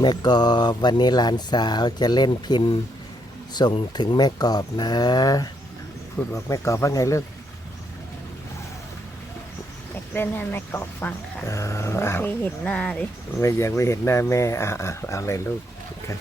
แม่กอบวันนี้หลานสาวจะเล่นพินส่งถึงแม่กอบนะ พูดบอกแม่กอบว่าไงลูกอยากเล่นให้แม่กอบฟังค่ะอ่าไม่อ้าวเคยเห็นหน้าเลยไม่อยากไปเห็นหน้าแม่อ่าอ่าเอาเลยลูกครับ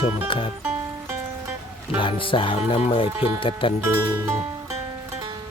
ชมครับ หลานสาวน้ำเมยเพินกตันยู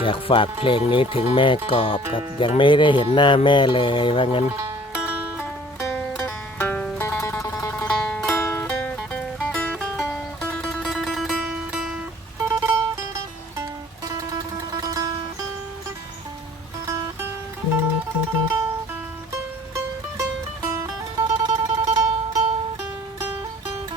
อยากฝากเพลงนี้ถึงแม่กอบครับ ยังไม่ได้เห็นหน้าแม่เลยว่างั้น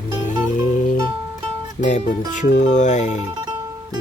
วันนี้ แม่บุญช่วย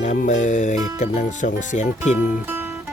น้ำเมยกำลังส่งเสียงพิน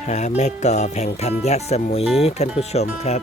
หาแม่กอบแห่งธัญญสมุยท่านผู้ชมครับ